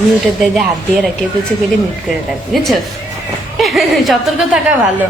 মিউটের দিয়ে হাত দিয়ে রাখে কিছু করে মিউট করে রাখবে, বুঝছ? সতর্ক থাকা ভালো।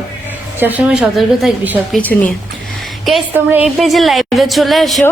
সবসময় সতর্ক থাকবি সব কিছু নিয়ে। কেস তোমরা এই পেজে লাইভে চলে আসো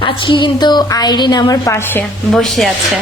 আজকে কিন্তু আইরিন আমার পাশে বসে আছে।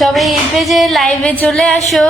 সবাই এই পেজে লাইভে চলে আসো।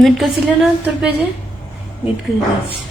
মিট করছিল না তোর পেজে? মিট করে দিয়েছি।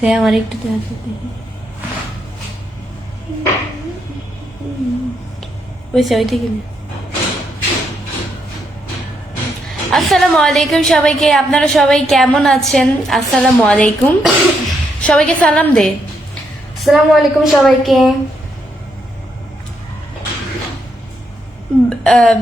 হ্যাঁ আমার একটু দেখা। ওই থেকে নে। আসসালামু আলাইকুম সবাইকে। আপনারা সবাই কেমন আছেন? আসসালামু আলাইকুম। সবাইকে সালাম দে। আসসালামু আলাইকুম সবাইকে।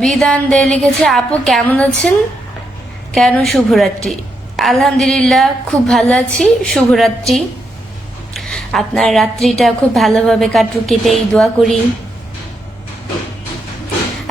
বিধান দে লিখেছে, আপু কেমন আছেন? কেন শুভরাত্রি? আলহামদুলিল্লাহ, খুব ভালো আছি, শুভরাত্রি। আপনার রাত্রিটা খুব ভালোভাবে কাটুক কেটেই দোয়া করি।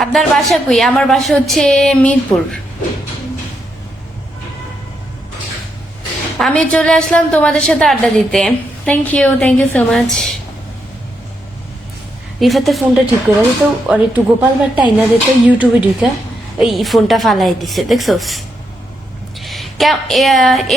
আপনার বাসা কই? আমার বাসা হচ্ছে মিরপুর। আমি চলে আসলাম তোমাদের সাথে আড্ডা দিতে। Thank you thank you so much রিফাতের ফোনটা ঠিক করে দিত আর একটু গোপাল ভাটটা আইনা দিত ইউটিউবে ঢুকে এই ফোনটা ফালাই দিছে, দেখছোস?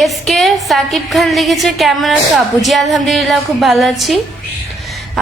এস কে সাকিব খান লিখেছে কেমন আছো আপু? জি, আলহামদুলিল্লাহ, খুব ভালো আছি।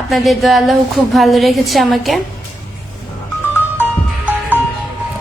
আপনাদের তো আল্লাহ খুব ভালো রেখেছে আমাকে।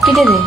কেটে দে।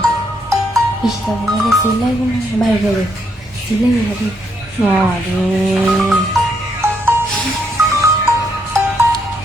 সিলাই সিলাই আরে।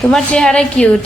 তোমার চেহারা কিউট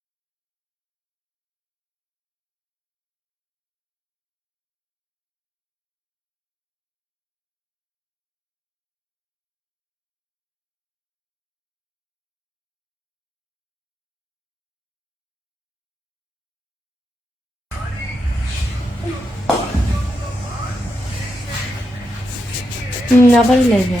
আবার লাইভে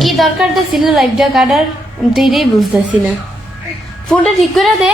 কি দরকারটা ছিল লাইভটা কাটার? আমি তো বুঝতেছি না। ফোনটা ঠিক করে দে।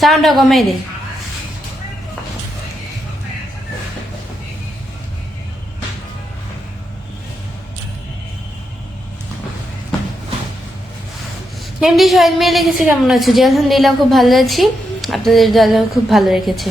সাউন্ডটা কমাই দে। এমডি সোহেল মেয়ে লিখেছে, কেমন আছো? জি, আলহামদুলিল্লাহ, খুব ভালো আছি। আপনাদের দাদা খুব ভালো রেখেছে।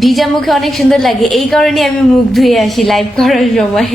ভিজা মুখে অনেক সুন্দর লাগে, এই কারণে আমি মুখ ধুয়ে আসি লাইভ করার সময়।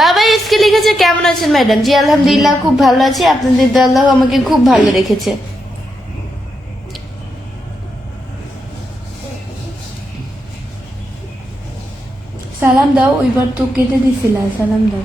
বাবা ইসকে লিখেছে কেমন আছেন ম্যাডাম? জি আলহামদুলিল্লাহ খুব ভালো আছি। আপনাদের আল্লাহ আমাকে খুব ভালো রেখেছে। সালাম দাও ওইবার তো কেটে দিছিলা সালাম দাও।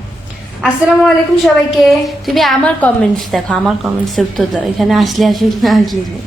আসসালামু আলাইকুম সবাইকে। তুমি আমার কমেন্টস দেখো আমার কমেন্টস উত্তর দাও। এখানে আসলে আসুক না আসলে নেই।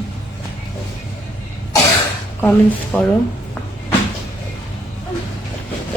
কমেন্টস পড়ো।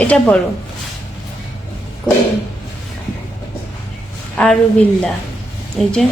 এটা পড়ো। আরবিল্লা এই যে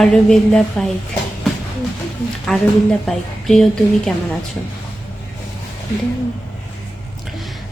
আরবিল্লা পাইক আরবিল্লা পাইক প্রিয় তুমি কেমন আছো?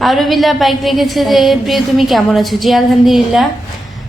আরবিল্লা পাইক লিখেছে যে প্রিয় তুমি কেমন আছো? জি আলহামদুলিল্লাহ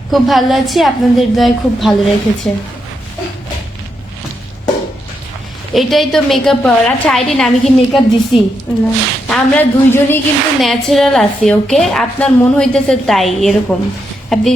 খুব ভালো আছি আপনাদের দয় খুব ভালো রেখেছে। এটাই তো মেকআপ পাওয়ার আচ্ছা আইডিন আমি কি মেকআপ দিছি? আমরা দুইজনই কিন্তু ন্যাচারাল আছি ওকে আপনার মন হইতেছে তাই এরকম। আপনি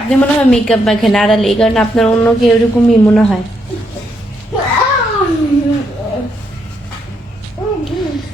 আপনি মনে হয় মেকআপ মাখেন আড়ালে, এই কারণে আপনার অন্য কেউ এরকমই মনে হয়?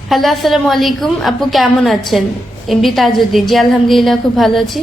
হ্যালো আসসালামু আলাইকুম। আপু কেমন আছেন? এমবি তাজউদ্দিন। জি, আলহামদুলিল্লাহ, খুব ভালো আছি।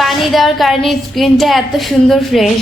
পানি দেওয়ার কারণে স্ক্রিনটা এত সুন্দর ফ্রেশ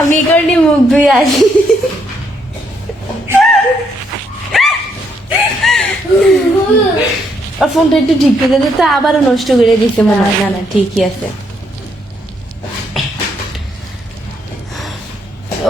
আমি এই কারণে মুখ ধুয়ে আসি আর ফোনটা একটু ঠিক করে দিতে আবারও নষ্ট করে দিতে মনে হয়। না না, ঠিকই আছে।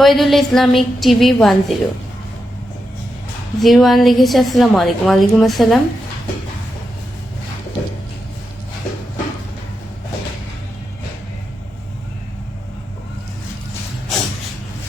ওয়েদুল Islamic TV one zero. Zero one লিখেছে, আসসালামু আলাইকুম। ওয়ালাইকুম আসসালাম।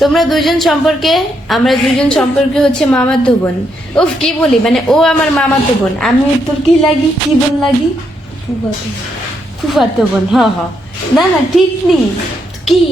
তোমরা দুজন সম্পর্কে, আমরা দুজন সম্পর্কে হচ্ছে মামাতো বোন। উফ, কি বলি? মানে ও আমার মামাতো বোন। আমি তোর কি লাগি? কি বোন লাগি? ফুফাতো বোন। হ হ। না না, ঠিক নেই কি?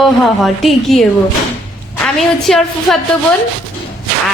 ও, হ হ, ঠিকই এগো আমি হচ্ছে ওর ফুফাতো বোন,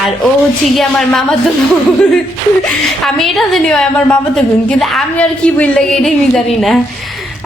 আর ও হচ্ছে কি আমার মামাতো বোন। আমি এটা জানি আমার মামাতো বোন, কিন্তু আমি আর কি বই লাগে এটাই আমি জানি না।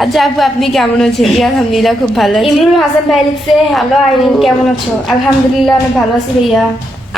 আচ্ছা আপু আপনি কেমন আছেন? জি আলহামদুলিল্লাহ খুব ভালো আছি। ইমরুল হাসান ভাই লিখছে হ্যালো আইরিন কেমন আছো? আলহামদুলিল্লাহ আমি ভালো আছি ভাইয়া।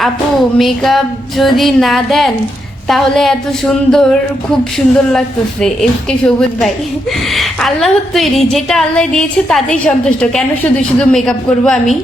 আপু মেকআপ যদি না দেন তাহলে এত সুন্দর খুব সুন্দর লাগতেছে। এসকে সবুজ ভাই। আল্লাহর তৈরি যেটা আল্লাহ দিয়েছে তাতেই সন্তুষ্ট। কেন শুধু শুধু মেকআপ করব আমি?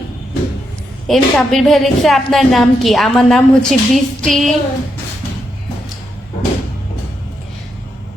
এম সাবির ভাই লিখছে আপনার নাম কি? আমার নাম হচ্ছে বৃষ্টি।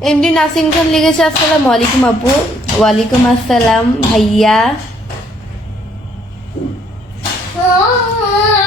এমডি নাসিম খান লিখেছে আসসালামু আলাইকুম আপু। ওয়ালাইকুম আসসালাম, ভাইয়া।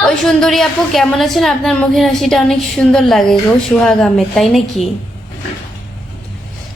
ওই সুন্দরী আপু, কেমন আছেন? আপনার মুখের হাসিটা অনেক সুন্দর লাগে গো, সুহাগ আহমেদ, তাই নাকি?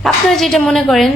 আপনারা যেটা মনে করেন,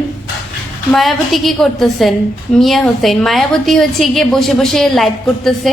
মায়াবতী কি করতেছেন? মিয়া হোসেন, মায়াবতী হচ্ছে গিয়ে বসে বসে লাইভ করতেছে।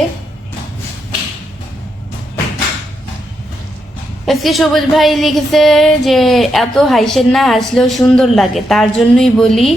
আজকে সবুজ ভাই লিখেছে যে এত হাসেন না হাসলেও সুন্দর লাগে। তার জন্যই বলি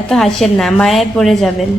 এত হাসেন না মায়ায় পড়ে যাবেন।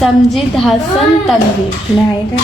সামজিদ হাসান তানভীর। না এটা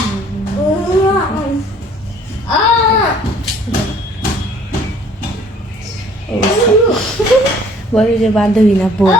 বলে যে বান্ধবী না বোন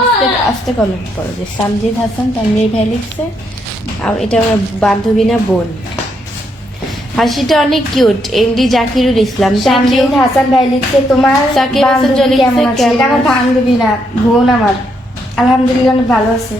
আস্তে আস্তে কমেন্ট করো যে সামজিদ হাসান তানভীর ভাই লিখছে এটা আমার বান্ধবী না বোন। হাসিটা অনেক কিউট এমডি জাকিরুল ইসলাম। হাসান ভাই লিখছে তোমার সাকিব হাসান কেমন আছে? এটা আমার বান্ধবী না বোন আমার। আলহামদুলিল্লাহ অনেক ভালো আছে।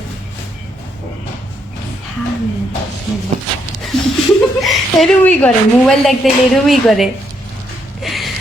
এরমই করে মোবাইল দেখতে এরমই করে।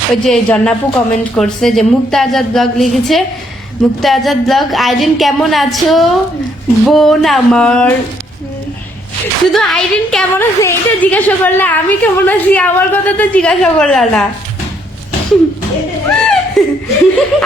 ওই যে জন্নাপু কমেন্ট করছে যে মুক্তা আজাদ ব্লগ লিখেছে মুক্তা আজাদ ব্লগ আইরিন কেমন আছো? বোন আমার। শুধু আইরিন কেমন আছে? এটা জিজ্ঞাসা করলে আমি কেমন আছি? আমার কথা তো জিজ্ঞাসা করলে না।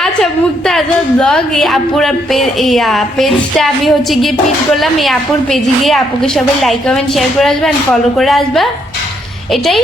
আচ্ছা মুক্তা আজাদ ব্লগ এই আপুর পেজটা আমি হচ্ছে গিয়ে পিন করলাম। এই আপুর পেজে গিয়ে আপুকে সবাই লাইক কমেন্ট শেয়ার করে আসবে আর ফলো করে আসবে। এটাই?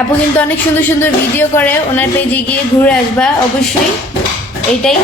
আপু কিন্তু অনেক সুন্দর সুন্দর ভিডিও করে। ওনার পেজে গিয়ে ঘুরে আসবা, অবশ্যই। এটাই?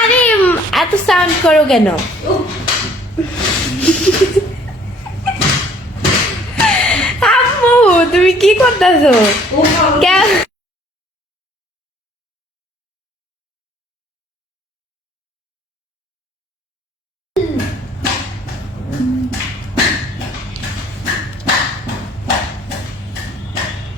আরে এত সাউন্ড করো কেন? আম্মু তুমি কি করতেছো? কেন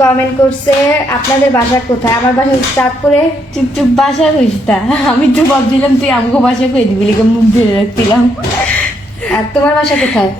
কমেন্ট করছে আপনাদের বাসা কোথায়? আমার বাসা চাঁদপুরে। চুপ চুপ বাসা কইস? তা আমি তো ভাবছিলাম তুই আমাকে বাসা কই দিবি লিখে মুখ ধরে রাখছিলাম। আর তোমার বাসা কোথায়?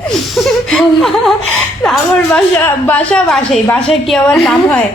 আমার বাসা বাসা বাসাই বাসা কি আমার নাম হয়?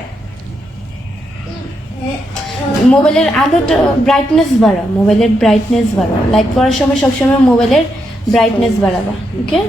মোবাইলের আলোটা ব্রাইটনেস বাড়া মোবাইলের ব্রাইটনেস বাড়া লাইট করার সময় সবসময় মোবাইলের ব্রাইটনেস বাড়াবা ওকে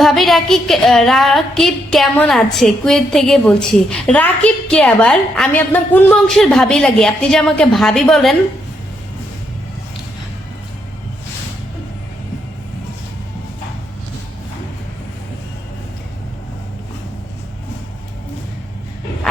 ভাবি, রাকিব রাকিব কেমন আছে? কুয়েত থেকে বলছি। রাকিব কে আবার? আমি আপনার কোন বংশের ভাবি লাগে? আপনি যে আমাকে ভাবি বলেন।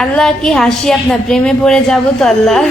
আল্লাহ, কি হাসি আপনার। প্রেমে পড়ে যাব তো আল্লাহ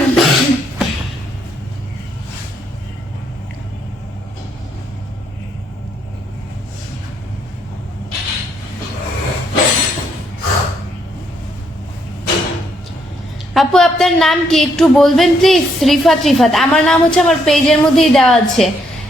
আপু আপনার নাম কি একটু বলবেন প্লিজ রিফাত রিফাত। আমার নাম হচ্ছে, আমার পেজের মধ্যেই দেওয়া আছে।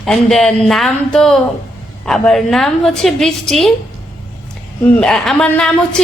অ্যান্ড নাম তো, আবার নাম হচ্ছে বৃষ্টি। আমার নাম হচ্ছে,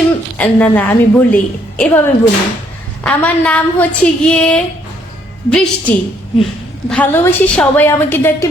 না না, আমি বলি, এভাবে বলি। আমার নাম হচ্ছে গিয়ে বৃষ্টি। ভালোবাসি সবাই আমাকে ডাকতে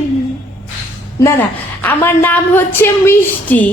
না না, আমার নাম হচ্ছে মিষ্টি।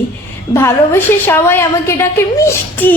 ভালোবেসে সবাই আমাকে ডাকে মিষ্টি।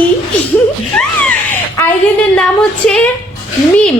আইরিনের নাম হচ্ছে মিম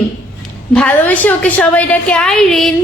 ভালোবেসে ওকে সবাই ডাকে আইরিন।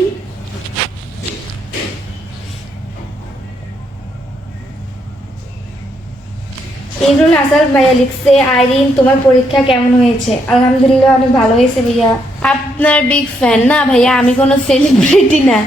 ইমরুল হাসান ভাইয়া লিখছে আইরিন তোমার পরীক্ষা কেমন হয়েছে? আলহামদুলিল্লাহ অনেক ভালো হয়েছে ভাইয়া। আপনার বিগ ফ্যান না ভাইয়া? আমি কোনো সেলিব্রিটি না।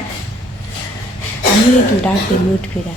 আমি একটু ডাকতে মিউট করে।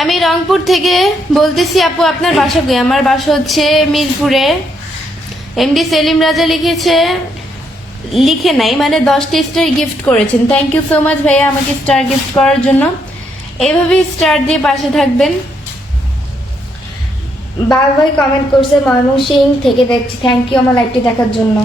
আমি রংপুর থেকে বলতেছি, আপু, আপনার বাসা কই আমার বাসা হচ্ছে মিরপুরে। এমডি সেলিম রাজা লিখেছে, লিখে নাই মানে দশটি স্টার গিফট করেছেন। থ্যাংক ইউ সো মাচ ভাইয়া আমাকে স্টার গিফট করার জন্য। এইভাবেই স্টার দিয়ে পাশে থাকবেন। বাবা ভাই কমেন্ট করছে ময়মনসিং থেকে দেখছি। থ্যাংক ইউ আমার লাইভটি দেখার জন্য।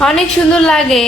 অনেক সুন্দর লাগে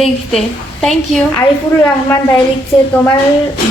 দেখতে। থ্যাংক ইউ আরিফুর রহমান ভাই লিখছে, তোমার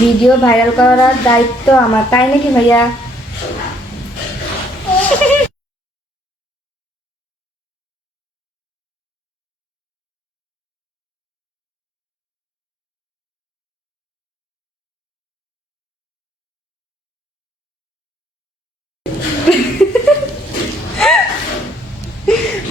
ভিডিও ভাইরাল করার দায়িত্ব আমার, তাই নাকি ভাইয়া?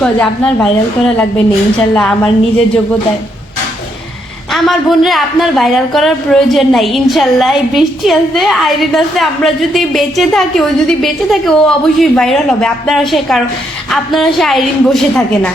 কজ আপনার ভাইরাল করা লাগবে না, ইনশাল্লাহ আমার নিজের যোগ্যতায়। আমার বোনের আপনার ভাইরাল করার প্রয়োজন নাই, ইনশাল্লাহ, এই বৃষ্টি আছে, আইরিন আছে, আমরা যদি বেঁচে থাকি, ও যদি বেঁচে থাকে, ও অবশ্যই ভাইরাল হবে, আপনার আশায় কারণ আপনার আশায় আইরিন বসে থাকে না।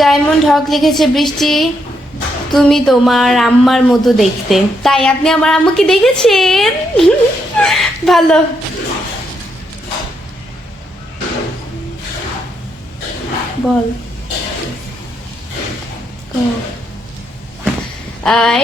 ডায়মন্ড হক লিখেছে, বৃষ্টি, তুমি তোমার আম্মার মতো দেখতে। তাই আপনি আমার আম্মুকে দেখেছেন? ভালো। বল।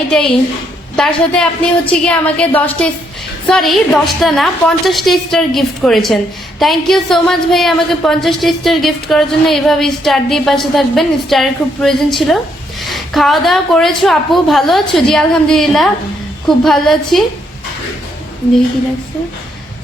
এটাই তার সাথে আপনি হচ্ছে গিয়ে আমাকে দশটা সরি দশটা না, পঞ্চাশটা স্টার গিফট করেছেন। থ্যাংক ইউ সো মাচ ভাই আমাকে পঞ্চাশটা স্টার গিফট করার জন্য। এইভাবে স্টার দিয়ে পাশে থাকবেন। স্টারের খুব প্রয়োজন ছিল। খাওয়া দাওয়া করেছ আপু? ভালো আছো? জি, আলহামদুলিল্লাহ। খুব ভালো আছি। দেখি কি লাগছে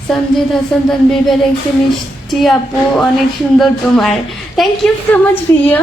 সঞ্জিত হাসান তানবীর ভাই মিষ্টি আপু অনেক সুন্দর তোমার থ্যাংক ইউ সো মাচ ভাইয়া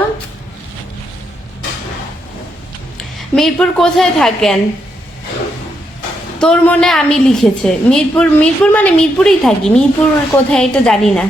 মিরপুর কোথায় থাকেন? তোর মনে আমি লিখেছে। মিরপুর মিরপুর মানে মিরপুরেই থাকি। মিরপুর কোথায় এটা জানি না।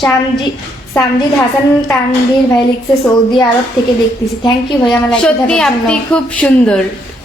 সামজি সামজিদ হাসান তানভীর ভাই লিখছে সৌদি আরব থেকে দেখতেছি। থ্যাংক ইউ ভাই আমার সত্যি আপনি খুব সুন্দর।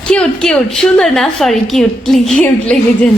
কিউট কিউট সুন্দর না? সরি কিউট কিউট লিখেছেন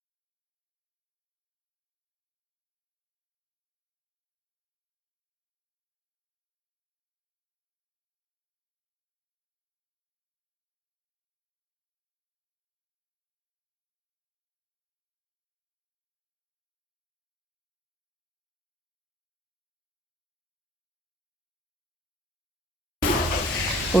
ও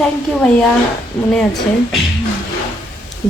থ্যাংক ইউ ভাইয়া, মনে আছে।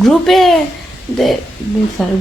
গ্রুপে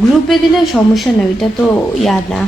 গ্রুপে দিলে সমস্যা তো ইয়া না।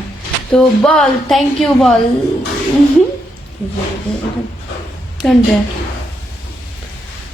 তো বল থ্যাংক ইউ বল।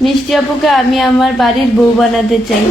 মিষ্টি আপুকে আমি আমার বাড়ির বউ বানাতে চাই।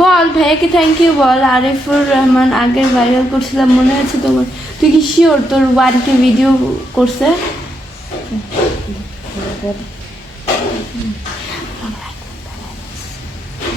বল, ভাইয়াকে থ্যাংক ইউ বল। আরিফুর রহমান আগের ভাইরাল করছিলাম, মনে আছে তোমার? তুই কি শিওর তোর বাড়িতে ভিডিও করছে?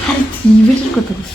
আরে কি বেটার কথা বলছি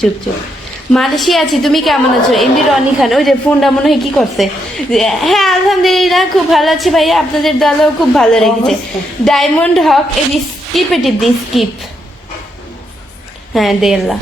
চুপ চুপ। মালয়েশিয়া আছি তুমি কেমন আছো? এমডি রনি খান ওই যে ফোনটা মনে হয় কি করছে? হ্যাঁ আলহামদুলিল্লাহ খুব ভালো আছি ভাইয়া আপনাদের দলও খুব ভালো রেখেছে। ডায়মন্ড হক এই স্কিপ এটি দি স্কিপ হ্যাঁ দেল্লা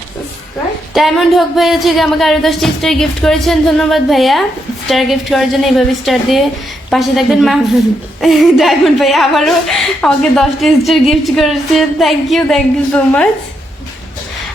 ডায়মন্ড হক ভাই হচ্ছে আমাকে আরও দশটি স্টার গিফট করেছেন। ধন্যবাদ ভাইয়া। স্টার গিফট করার জন্য এইভাবে স্টার দিয়ে পাশে থাকবেন। মা ডায়মন্ড ভাইয়া আবারও আমাকে দশটি স্টার গিফট করেছেন। Thank you thank you so much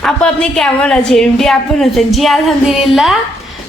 আপু, আপনি কেমন আছেন? এমডি আপন আছেন জি, আলহামদুলিল্লাহ।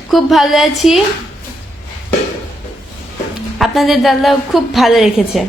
খুব ভালো আছি। আপনাদের দাদা খুব ভালো রেখেছে।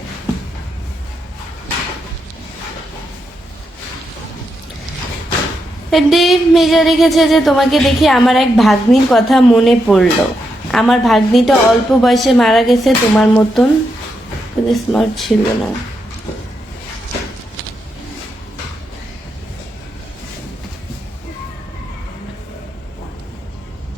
এমডি মেজা রেখেছে যে তোমাকে দেখে আমার এক ভাগ্নির কথা মনে পড়ল। আমার ভাগ্নিটা অল্প বয়সে মারা গেছে তোমার মতন। স্মার্ট ছিল না।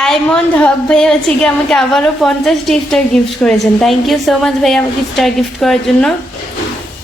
ডায়মন্ড হক ভাই হচ্ছে কি আমাকে আবারও পঞ্চাশটি স্টার গিফট করেছেন। থ্যাংক ইউ সো মাচ ভাই আমাকে স্টার গিফট করার জন্য।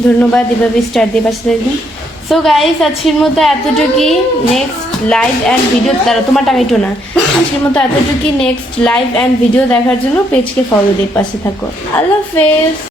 ধন্যবাদ এভাবে স্টার দিয়ে পাশে থাকবেন সো গাইস আজকের মতো এতটুকুই। নেক্সট লাইভ অ্যান্ড ভিডিও তারা তোমার টাকাইটো না। আজকের মতো এতটুকুই। নেক্সট লাইভ অ্যান্ড ভিডিও দেখার জন্য পেজকে ফলো দিয়ে পাশে থাকো। আল্লাহ হাফেজ।